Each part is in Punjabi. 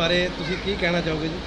ਬਾਰੇ ਤੁਸੀਂ ਕੀ ਕਹਿਣਾ ਚਾਹੋਗੇ ਜੀ?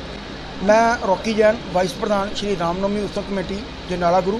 ਮੈਂ ਰੌਕੀ ਜੈਨ ਵਾਈਸ ਪ੍ਰਧਾਨ ਸ਼੍ਰੀ ਰਾਮਨਵਮੀ ਉਤਸਵ ਕਮੇਟੀ, ਜਨਾਲਾ ਗੁਰੂ।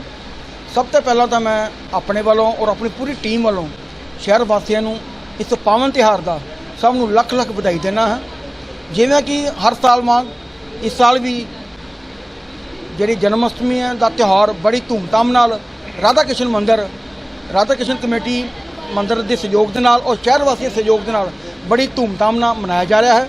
ਸਭ ਤੋਂ ਪਹਿਲਾਂ ਤਾਂ ਮੈਂ ਆਪਣੇ ਵੱਲੋਂ ਔਰ ਆਪਣੀ ਪੂਰੀ ਟੀਮ ਵੱਲੋਂ ਸ਼ਹਿਰ ਵਾਸੀਆਂ ਨੂੰ ਇਸ ਪਾਵਨ ਤਿਉਹਾਰ ਦਾ ਸਭ ਨੂੰ ਲੱਖ ਲੱਖ ਵਧਾਈ ਦੇਣਾ ਹੈ। ਜਿਵੇਂ ਕਿ ਹਰ ਸਾਲ ਵਾਂਗ ਇਸ ਸਾਲ ਵੀ ਜਿਹੜੀ ਜਨਮ ਅਸ਼ਟਮੀ ਹੈ ਦਾ ਤਿਉਹਾਰ ਬੜੀ ਧੂਮਧਾਮ ਨਾਲ ਰਾਧਾ ਕ੍ਰਿਸ਼ਨ ਮੰਦਿਰ ਰਾਧਾ ਕ੍ਰਿਸ਼ਨ ਕਮੇਟੀ ਮੰਦਿਰ ਦੇ ਸਹਿਯੋਗ ਦੇ ਨਾਲ ਔਰ ਸ਼ਹਿਰ ਵਾਸੀਆਂ ਦੇ ਸਹਿਯੋਗ ਦੇ ਨਾਲ ਬੜੀ ਧੂਮਧਾਮ ਨਾਲ ਮਨਾਇਆ ਜਾ ਰਿਹਾ ਹੈ।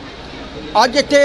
ਅੱਜ ਇੱਥੇ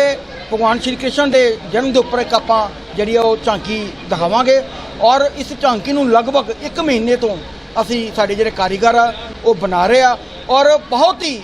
ਭਗਵਾਨ ਸ਼੍ਰੀ ਕ੍ਰਿਸ਼ਨ ਦੇ ਜਨਮ ਦੇ ਉੱਪਰ ਇੱਕ ਆਪਾਂ ਜਿਹੜੀ ਆ ਉਹ ਝਾਂਕੀ ਦਿਖਾਵਾਂਗੇ ਔਰ ਇਸ ਝਾਂਕੀ ਨੂੰ ਲਗਭਗ 1 ਮਹੀਨੇ ਤੋਂ ਅਸੀਂ ਸਾਡੇ ਜਿਹੜੇ ਕਾਰੀਗਰ ਆ, ਉਹ ਬਣਾ ਰਹੇ ਆ ਔਰ ਬਹੁਤ ਹੀ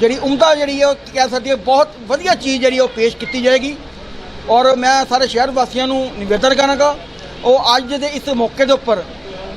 ਜਿਹੜੀ ਉਮਦਾ ਜਿਹੜੀ ਆ, ਉਹ ਕਹਿ ਸਕਦੇ ਬਹੁਤ ਵਧੀਆ ਚੀਜ਼ ਜਿਹੜੀ ਆ, ਉਹ ਪੇਸ਼ ਕੀਤੀ ਜਾਏਗੀ ਔਰ ਮੈਂ ਸਾਰੇ ਸ਼ਹਿਰ ਵਾਸੀਆਂ ਨੂੰ ਨਿਵੇਦਨ ਕਰਾਂਗਾ, ਉਹ ਅੱਜ ਦੇ ਇਸ ਮੌਕੇ ਦੇ ਉੱਪਰ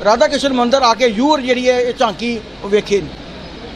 ਰਾਧਾ ਕ੍ਰਿਸ਼ਨ ਮੰਦਿਰ ਆ ਕੇ ਯੂਰ ਜਿਹੜੀ ਹੈ ਇਹ ਝਾਂਕੀ ਉਹ ਵੇਖੇ।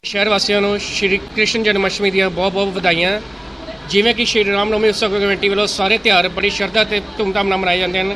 ਸ਼ਹਿਰ ਵਾਸੀਆਂ ਨੂੰ ਸ਼੍ਰੀ ਕ੍ਰਿਸ਼ਨ ਜਨਮ ਅਸ਼ਟਮੀ ਦੀਆਂ ਬਹੁਤ-ਬਹੁਤ ਵਧਾਈਆਂ। ਜਿਵੇਂ ਕਿ ਸ਼੍ਰੀ ਰਾਮ ਨੌਮੀ ਉਤਸਵ ਕਮੇਟੀ ਵੱਲੋਂ ਸਾਰੇ ਤਿਉਹਾਰ ਬੜੀ ਸ਼ਰਧਾ ਤੇ ਧੂਮਧਾਮ ਨਾਲ ਮਨਾਏ ਜਾਂਦੇ ਹਨ।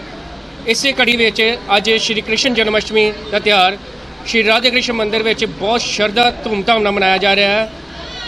ਇਸੇ ਕੜੀ ਵਿੱਚ ਅੱਜ ਸ਼੍ਰੀ ਕ੍ਰਿਸ਼ਨ ਜਨਮ ਅਸ਼ਟਮੀ ਦਾ ਤਿਉਹਾਰ ਸ਼੍ਰੀ ਰਾਧੇ ਕ੍ਰਿਸ਼ਨ ਮੰਦਿਰ ਵਿੱਚ ਬਹੁਤ ਸ਼ਰਧਾ, ਧੂਮਧਾਮ ਨਾਲ ਮਨਾਇਆ ਜਾ ਰਿਹਾ ਹੈ।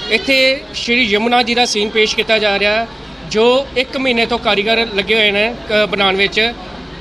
ਇੱਥੇ ਸ਼੍ਰੀ ਯਮੁਨਾ ਜੀ ਦਾ ਸੀਨ ਪੇਸ਼ ਕੀਤਾ ਜਾ ਰਿਹਾ ਹੈ, ਜੋ 1 ਮਹੀਨੇ ਤੋਂ ਕਾਰੀਗਰ ਲੱਗੇ ਹੋਏ ਨੇ ਕ- ਬਣਾਉਣ ਵਿੱਚ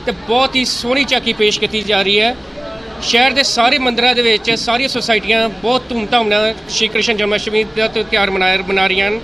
ਤੇ ਬਹੁਤ ਹੀ ਸੋਹਣੀ ਝਾਕੀ ਪੇਸ਼ ਕੀਤੀ ਜਾ ਰਹੀ ਹੈ। ਸ਼ਹਿਰ ਦੇ ਸਾਰੇ ਮੰਦਰਾਂ ਦੇ ਵਿੱਚ ਸਾਰੀਆਂ ਸੁਸਾਇਟੀਆਂ ਬਹੁਤ ਧੂਮਧਾਮ ਨਾਲ ਸ਼੍ਰੀ ਕ੍ਰਿਸ਼ਨ ਜਨਮ ਅਸ਼ਟਮੀ ਦਾ ਤਿਉਹਾਰ ਮਨਾਇਆ ਮਨਾ ਰਹੀਆਂ ਹਨ।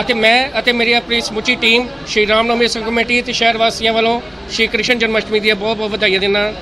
ਅਤੇ ਮੈਂ ਅਤੇ ਮੇਰੀ ਆਪਣੀ ਸਮੁੱਚੀ ਟੀਮ ਸ਼੍ਰੀ ਰਾਮ ਨਵਮੀ ਕਮੇਟੀ ਤੇ ਸ਼ਹਿਰ ਵਾਸੀਆਂ ਵੱਲੋਂ ਸ਼੍ਰੀ ਕ੍ਰਿਸ਼ਨ ਜਨਮ ਅਸ਼ਟਮੀ ਦੀਆਂ ਬਹੁਤ ਬਹੁਤ ਵਧਾਈਆਂ ਦਿੰਦਾ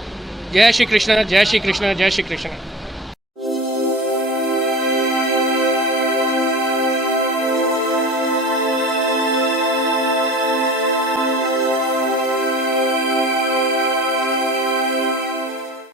ਜੈ ਸ਼੍ਰੀ ਕ੍ਰਿਸ਼ਨ, ਜੈ ਸ਼੍ਰੀ ਕ੍ਰਿਸ਼ਨ, ਜੈ ਸ਼੍ਰੀ ਕ੍ਰਿਸ਼ਨ।